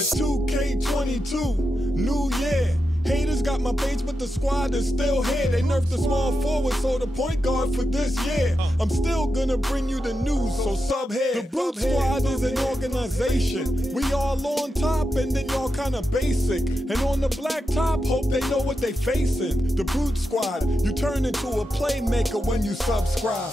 It's 2K22, new year. Haters got my page, but the squad is still here. They nerfed the small forward, so the point guard for this year. I'm still gonna bring you the news, so sub here. The Brute Squad is an organization. We all on top, and then y'all kinda basic. And on the black top, hope they know what they facing. The Brute Squad, you turn into a playmaker when you subscribe.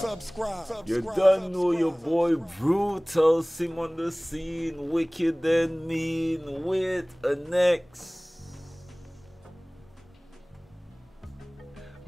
Subscribe. subscribe You done know your boy Brutal Sim on the scene, wicked and mean with an next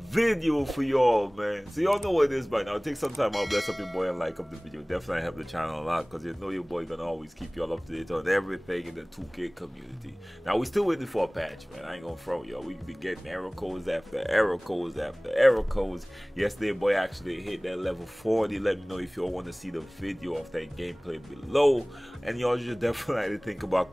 video for y'all, man. So y'all know what it is by now. Take some time out, bless up your boy and like up the video. Definitely help the channel a lot because you know your boy gonna always keep y'all up to date on everything in the 2K community. Now we still waiting for a patch, man. I ain't gonna throw y'all. We be getting error codes after error codes after error codes. Yesterday, boy actually hit that level 40. Let me know if y'all want to see the video of that gameplay below. And y'all should definitely think about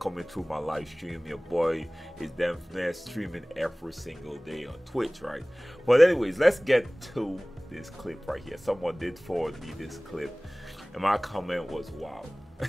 coming through my live stream. Your boy is definitely streaming every single day on Twitch, right? But anyways, let's get to this clip right here. Someone did forward me this clip, and my comment was wow.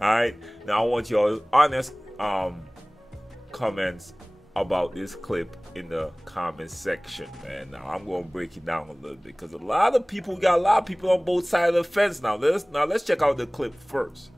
Alright, now I want y'all honest um comments about this clip in the comment section, man. Now I'm gonna break it down a little bit because a lot of people got a lot of people on both sides of the fence now. Let's now let's check out the clip first.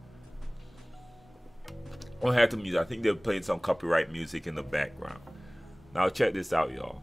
I have to music. I think they're playing some copyright music in the background. Now check this out, y'all.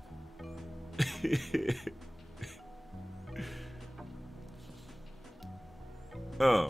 uh,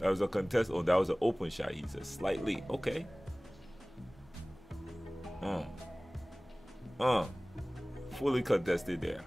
that was a contest. Oh, that was an open shot. He said slightly. Okay. Uh. Uh. Fully contested there.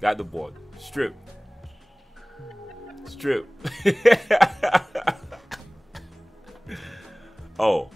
Got the board. Strip. Strip. oh.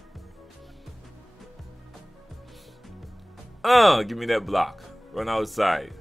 Uh, give me that block. Run outside.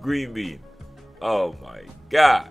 Green bean. Oh my god.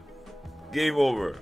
Game over.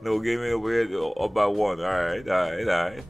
No, game over here up by one. Alright, alright, alright.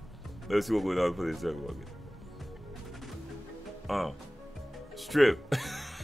Let's see what's going on for this second again. Uh. Strip.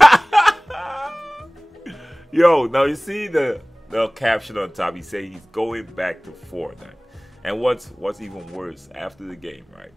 Yo, now you see the the caption on top. He say he's going back to Fortnite. And what's what's even worse after the game, right?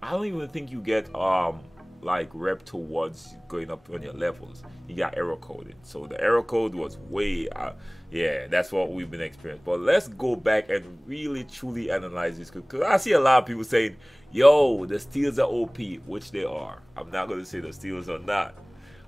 I don't even think you get um like rep towards going up on your levels. You got error coded. So the error code was way uh, yeah that's what we've been experiencing. But let's go back and really truly analyze this. Because i see a lot of people saying yo the steals are op which they are. I'm not going to say the steals are not.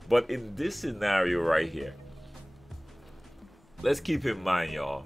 But in this scenario right here let's keep in mind y'all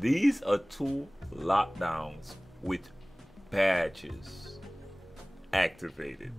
these are two lockdowns with patches activated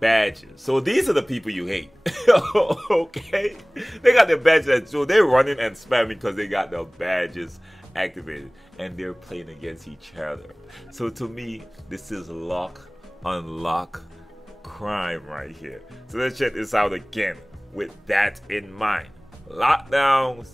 badges. So these are the people you hate. okay? They got their badges, so they're running and spamming because they got their badges activated and they're playing against each other. So to me, this is lock, unlock crime right here. So let's check this out again with that in mind. Lockdowns,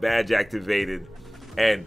badge activated, and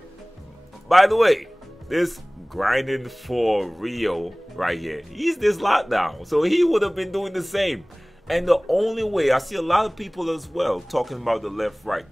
by the way, this grinding for real right here. He's this lockdown. So he would have been doing the same. And the only way, I see a lot of people as well talking about the left right.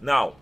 Now,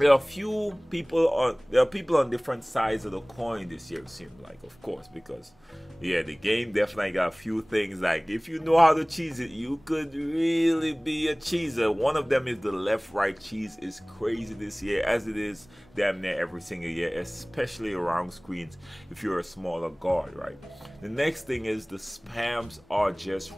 there are a few people on there are people on different sides of the coin this year, it seems like, of course, because yeah, the game definitely got a few things like if you know how to cheese it, you could really be a cheeser. One of them is the left right cheese is crazy this year, as it is damn near every single year, especially around screens if you're a smaller guard, right? The next thing is the spams are just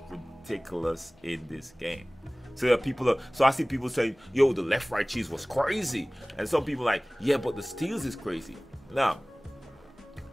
ridiculous in this game. So there are people, so I see people saying, yo, the left right cheese was crazy. And some people like, yeah, but the steals is crazy. Now,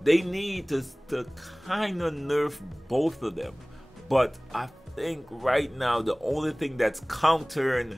they need to, to kind of nerf both of them. But I think right now, the only thing that's countering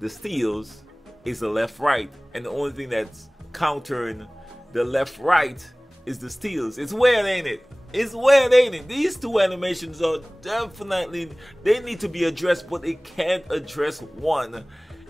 the steals is the left right. And the only thing that's countering the left right is the steals. It's weird, ain't it? It's weird, ain't it? These two animations are definitely they need to be addressed, but they can't address one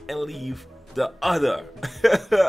and leave the other.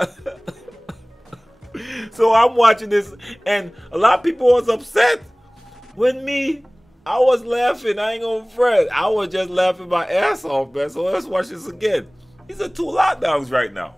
so I'm watching this, and a lot of people was upset. with me, I was laughing. I ain't gonna fret. I was just laughing my ass off, man. So let's watch this again. These are two lockdowns right now.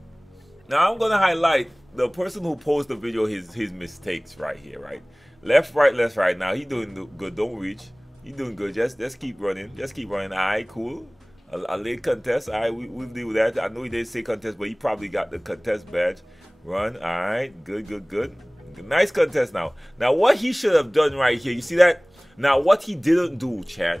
Now I'm gonna highlight the person who posted the video his his mistakes right here, right? Left, right, left, right. Now he doing good. Don't reach. He doing good. Just just keep running. Just keep running. All right, cool. A, a late contest. All right, we, we'll deal with that. I know he didn't say contest, but he probably got the contest badge. Run. All right. Good, good, good. Nice contest now. Now, what he should have done right here, you see that? Now, what he didn't do, Chad,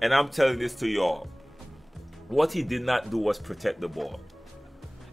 and I'm telling this to y'all, what he did not do was protect the ball.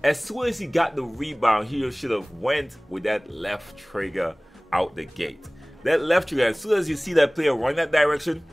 As soon as he got the rebound, he should have went with that left trigger out the gate. That left trigger, as soon as you see that player run that direction,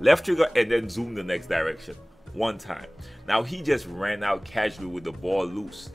left trigger and then zoom the next direction one time. Now he just ran out casually with the ball loose.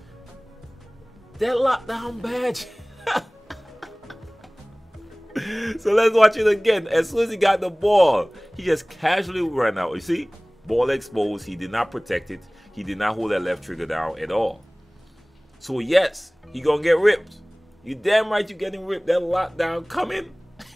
That lockdown badge. so let's watch it again. As soon as he got the ball, he just casually ran out. You see? Ball exposed. He did not protect it. He did not hold that left trigger down at all. So yes, he gonna get ripped. You damn right you getting ripped. That lockdown coming.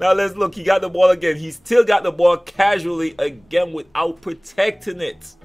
now let's look. He got the ball again. He still got the ball casually again without protecting it.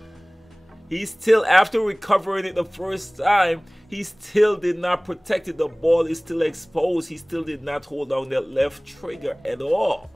He still, after recovering it the first time, he still did not protect it. The ball is still exposed. He still did not hold down that left trigger at all.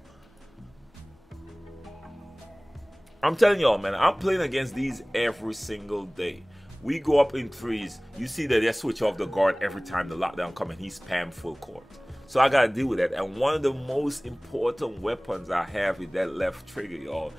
I'm telling y'all, man, I'm playing against these every single day. We go up in threes. You see that they switch off the guard every time the lockdown come and he spam full court. So I gotta deal with that. And one of the most important weapons I have is that left trigger, y'all.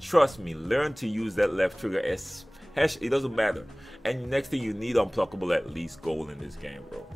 Trust me, learn to use that left trigger. Especially, it doesn't matter. And next thing you need unpluckable at least goal in this game, bro.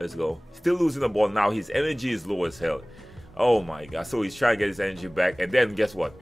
Let's go. Still losing the ball now. His energy is low as hell. Oh my god. So he's trying to get his energy back. And then guess what?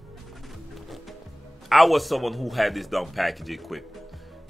I was someone who had this dunk package equipped.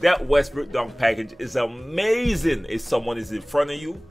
That Westbrook dunk package is amazing if someone is in front of you.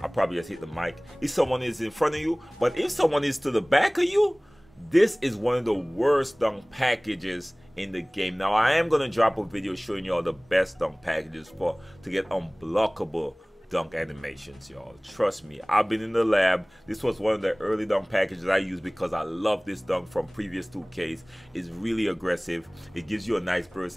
I probably just hit the mic. If someone is in front of you, but if someone is to the back of you, this is one of the worst dunk packages in the game. Now I am gonna drop a video showing you all the best dunk packages for to get unblockable dunk animations, y'all. Trust me, I've been in the lab. This was one of the early dunk packages I used because I love this dunk from previous 2Ks. It's really aggressive. It gives you a nice burst,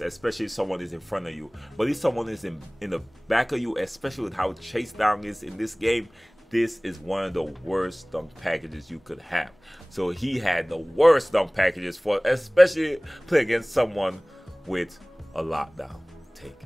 especially if someone is in front of you. But if someone is in, in the back of you, especially with how chase down is in this game, this is one of the worst dunk packages you could have. So he had the worst dunk packages for especially play against someone with a lockdown. Take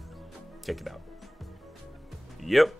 Check it out. Yep.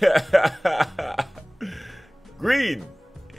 Green.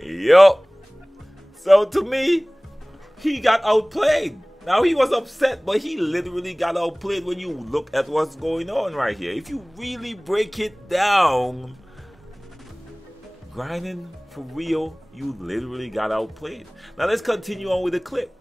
Yup. So to me, he got outplayed. Now he was upset, but he literally got outplayed when you look at what's going on right here. If you really break it down, grinding for real, you literally got outplayed. Now let's continue on with the clip.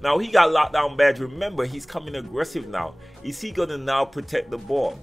Now he got locked down badge. Remember, he's coming aggressive now. Is he gonna now protect the ball?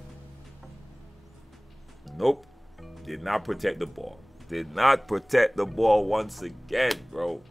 Nope. Did not protect the ball. Did not protect the ball once again, bro.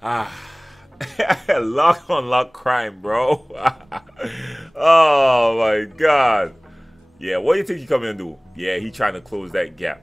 Ah. lock on lock crime, bro. oh my god. Yeah, what do you think he coming to do? Yeah, he trying to close that gap.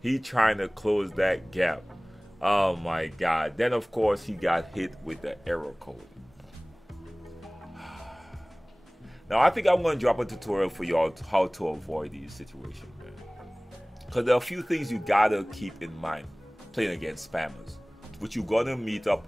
He trying to close that gap. Oh my god. Then of course he got hit with the error code. Now I think I'm gonna drop a tutorial for y'all how to avoid these situations. Because there are a few things you gotta keep in mind playing against spammers, which you're gonna meet up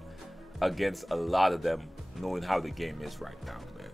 against a lot of them, knowing how the game is right now, man.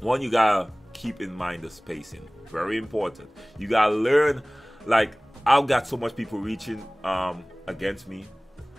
One, you gotta keep in mind the spacing, very important. You gotta learn, like, I've got so much people reaching um, against me,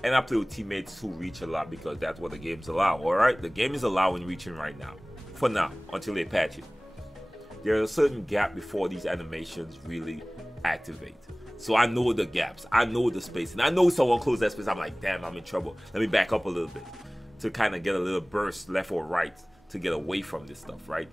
and I play with teammates who reach a lot because that's what the game's allow. All right, the game is allowing reaching right now, for now, until they patch it. There's a certain gap before these animations really activate. So I know the gaps. I know the space. And I know someone close that space. I'm like, damn, I'm in trouble. Let me back up a little bit to kind of get a little burst left or right to get away from this stuff, right?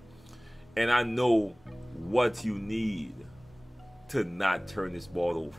And I know what you need to not turn this ball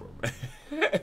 over.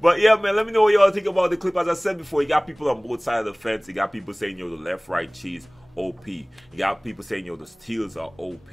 but yeah, man, let me know what y'all think about the clip. As I said before, you got people on both sides of the fence. You got people saying, yo, the left right cheese, OP. You got people saying, yo, the steals are OP.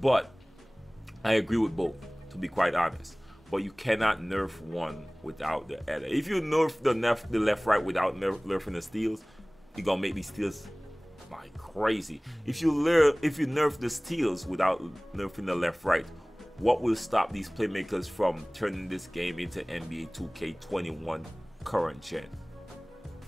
But I agree with both to be quite honest. But you cannot nerf one without the other. If you nerf the left, the left right without nerf, nerfing the steals, you're gonna make these steals like crazy. Mm-hmm. If you learn, if you nerf the steals without nerfing the left right, what will stop these playmakers from turning this game into NBA 2K21 current gen?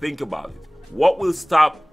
Think about it. What will stop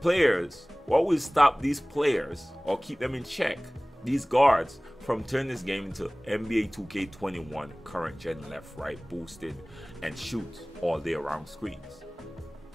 players? What will stop these players or keep them in check? These guards from turning this game into NBA 2K21 current gen left, right, boosted, and shoot all day around screens.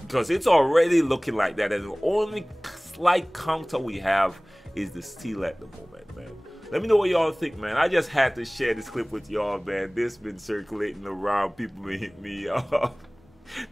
Because it's already looking like that, and the only slight counter we have is the steal at the moment, man. Let me know what y'all think, man. I just had to share this clip with y'all, man. This been circulating around. People been hitting me up.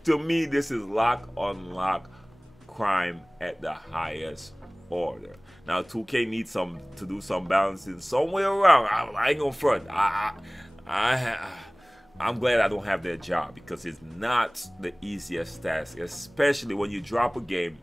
to me, this is lock on lock crime at the highest order. Now 2K needs some to do some balancing somewhere around. I, I ain't gonna front. I, I, I, I'm glad I don't have that job because it's not the easiest task, especially when you drop a game,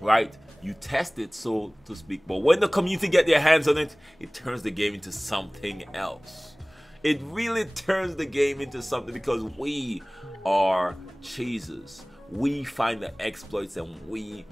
right? You test it, so to speak. But when the community get their hands on it, it turns the game into something else. It really turns the game into something because we are cheeses. We find the exploits and we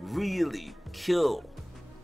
really kill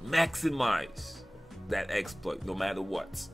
maximize that exploit no matter what.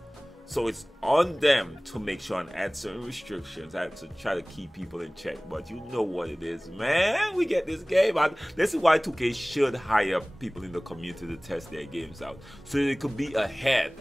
So it's on them to make sure and add certain restrictions and to try to keep people in check. But you know what it is, man. We get this game. I, this is why 2K should hire people in the community to test their games out. So they could be ahead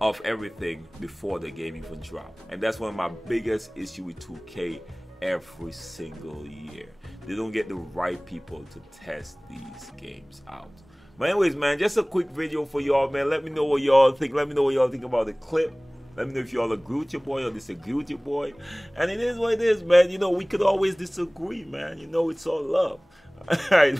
of everything before the game even drop. And that's one of my biggest issue with 2K every single year. They don't get the right people to test these games out. But anyways, man, just a quick video for y'all, man. Let me know what y'all think. Let me know what y'all think about the clip. Let me know if y'all agree with your boy or disagree with your boy. And it is what it is, man. You know, we could always disagree, man. You know, it's all love. Alright,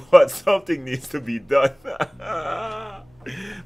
but something needs to be done.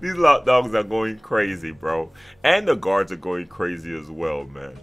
These lockdowns are going crazy, bro. And the guards are going crazy as well, man.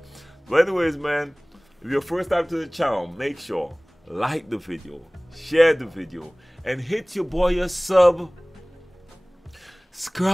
But anyways, man, if you're first time to the channel, make sure like the video, share the video, and hit your boy a sub subscribe.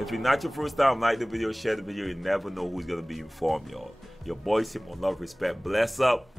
If you're not your first time, like the video, share the video. You never know who's gonna be informed, y'all. Your boy Simon Love Respect. Bless up.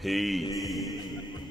Peace. Peace.